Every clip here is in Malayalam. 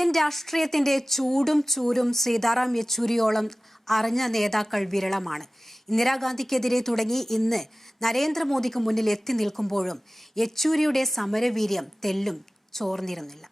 ഇന്ത്യൻ രാഷ്ട്രീയത്തിന്റെ ചൂടും ചൂരും സീതാറാം യെച്ചൂരിയോളം അറിഞ്ഞ നേതാക്കൾ വിരളമാണ്. ഇന്ദിരാഗാന്ധിക്കെതിരെ തുടങ്ങി ഇന്ന് നരേന്ദ്രമോദിക്ക് മുന്നിൽ എത്തി നിൽക്കുമ്പോഴും യെച്ചൂരിയുടെ സമരവീര്യം തെല്ലും ചോർന്നിരുന്നില്ല.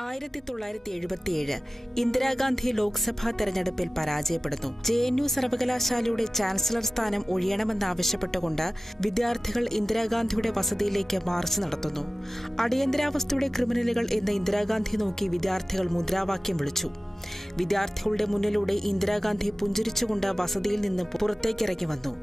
ആയിരത്തി തൊള്ളായിരത്തി എഴുപത്തിയേഴ് ഇന്ദിരാഗാന്ധി ലോക്സഭാ തെരഞ്ഞെടുപ്പിൽ പരാജയപ്പെടുന്നു. ജെ എൻ യു സർവകലാശാലയുടെ ചാൻസലർ സ്ഥാനം ഒഴിയണമെന്നാവശ്യപ്പെട്ടുകൊണ്ട് വിദ്യാർത്ഥികൾ ഇന്ദിരാഗാന്ധിയുടെ വസതിയിലേക്ക് മാർച്ച് നടത്തുന്നു. അടിയന്തരാവസ്ഥയുടെ ക്രിമിനലുകൾ എന്ന് ഇന്ദിരാഗാന്ധി നോക്കി വിദ്യാർത്ഥികൾ മുദ്രാവാക്യം വിളിച്ചു. വിദ്യാർത്ഥികളുടെ മുന്നിലൂടെ ഇന്ദിരാഗാന്ധി പുഞ്ചിരിച്ചുകൊണ്ട് വസതിയിൽ നിന്ന് പുറത്തേക്കിറങ്ങി വന്നു.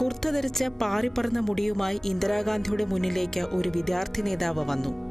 കുർത്ത ധരിച്ച് പാറിപ്പറന്ന മുടിയുമായി ഇന്ദിരാഗാന്ധിയുടെ മുന്നിലേക്ക് ഒരു വിദ്യാർത്ഥി നേതാവ് വന്നു.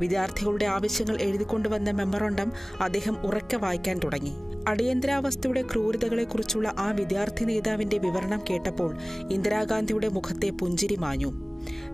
വിദ്യാർത്ഥികളുടെ ആവശ്യങ്ങൾ എഴുതിക്കൊണ്ടുവന്ന മെമ്മറണ്ടം അദ്ദേഹം ഉറക്കെ വായിക്കാൻ തുടങ്ങി. അടിയന്തരാവസ്ഥയുടെ ക്രൂരതകളെക്കുറിച്ചുള്ള ആ വിദ്യാർത്ഥി നേതാവിന്റെ വിവരണം കേട്ടപ്പോൾ ഇന്ദിരാഗാന്ധിയുടെ മുഖത്തെ പുഞ്ചിരി മാഞ്ഞു.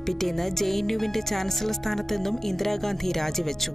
പിറ്റേന്ന് ജെ എൻ യുവിന്റെ ചാൻസലർ സ്ഥാനത്ത് നിന്നും ഇന്ദിരാഗാന്ധി രാജിവെച്ചു.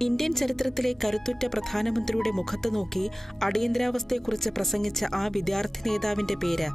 ഇന്ത്യൻ ചരിത്രത്തിലെ കരുത്തുറ്റ പ്രധാനമന്ത്രിയുടെ മുഖത്ത് നോക്കി അടിയന്തരാവസ്ഥയെക്കുറിച്ച് പ്രസംഗിച്ച ആ വിദ്യാർത്ഥി നേതാവിന്റെ പേര്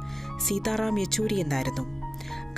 സീതാറാം യെച്ചൂരി എന്നായിരുന്നു.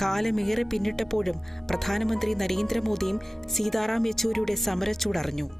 കാലമേറെ പിന്നിട്ടപ്പോഴും പ്രധാനമന്ത്രി നരേന്ദ്രമോദിയും സീതാറാം യെച്ചൂരിയുടെ സമരച്ചൂടറിഞ്ഞു.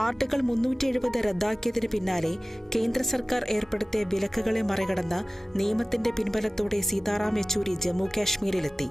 ആർട്ടിക്കിൾ മുന്നൂറ്റി എഴുപത് റദ്ദാക്കിയതിന് പിന്നാലെ കേന്ദ്ര സർക്കാർ ഏർപ്പെടുത്തിയ വിലക്കുകളെ മറികടന്ന് നിയമത്തിന്റെ പിൻബലത്തോടെ സീതാറാം യെച്ചൂരി ജമ്മു കാശ്മീരിലെത്തി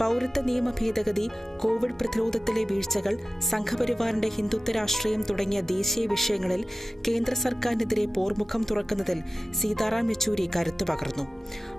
പൗരത്വ നിയമ ഭേദഗതി കോവിഡ് പ്രതിരോധത്തിലെ വീഴ്ചകൾ സംഘപരിവാറിന്റെ ഹിന്ദുത്വ രാഷ്ട്രീയം തുടങ്ങിയ ദേശീയ വിഷയങ്ങളിൽ കേന്ദ്ര സർക്കാരിനെതിരെ പോർമുഖം തുറക്കുന്നതിൽ സീതാറാം യെച്ചൂരി കരുത്തു പകർന്നു.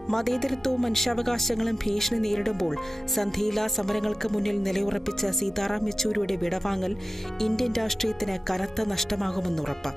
മതേതരത്വവും മനുഷ്യാവകാശങ്ങളും ഭീഷണി നേരിടുമ്പോൾ സന്ധിയില്ലാ സമരങ്ങൾക്ക് മുന്നിൽ നിലയുറപ്പിച്ച സീതാറാം യെച്ചൂരിയുടെ വിടവാങ്ങൽ ഇന്ത്യൻ രാഷ്ട്രീയത്തിന് കനത്ത നഷ്ടമാകുമെന്നുറപ്പ്.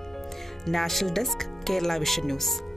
National desk Kerala vision news.